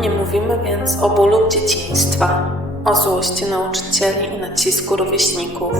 Nie mówimy więc o bólu dzieciństwa, o złości nauczycieli i nacisku rówieśników.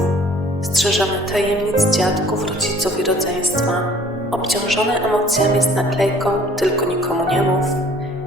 Strzeżemy tajemnic dziadków, rodziców i rodzeństwa. Obciążone emocjami z naklejką tylko nikomu nie mów.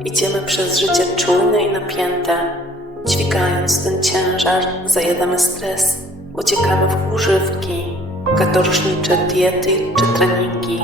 Idziemy przez życie czujne i napięte. Dźwigając ten ciężar, zajadamy stres. Uciekamy w używki, katorżnicze diety czy treningi.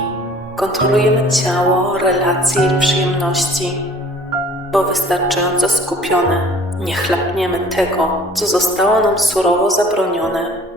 Kontrolujemy ciało, relacje i przyjemności bo wystarczająco skupione nie chlapniemy tego, co zostało nam surowo zabronione.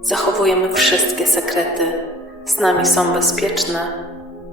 Zachowujemy wszystkie sekrety, z nami są bezpieczne.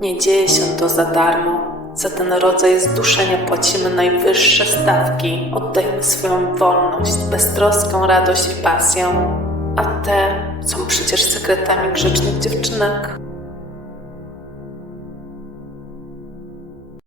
Nie dzieje się to za darmo. Za ten rodzaj zduszenia płacimy najwyższe stawki. Oddajemy swoją wolność, beztroską radość i pasję. A te są przecież sekretami grzecznych dziewczynek.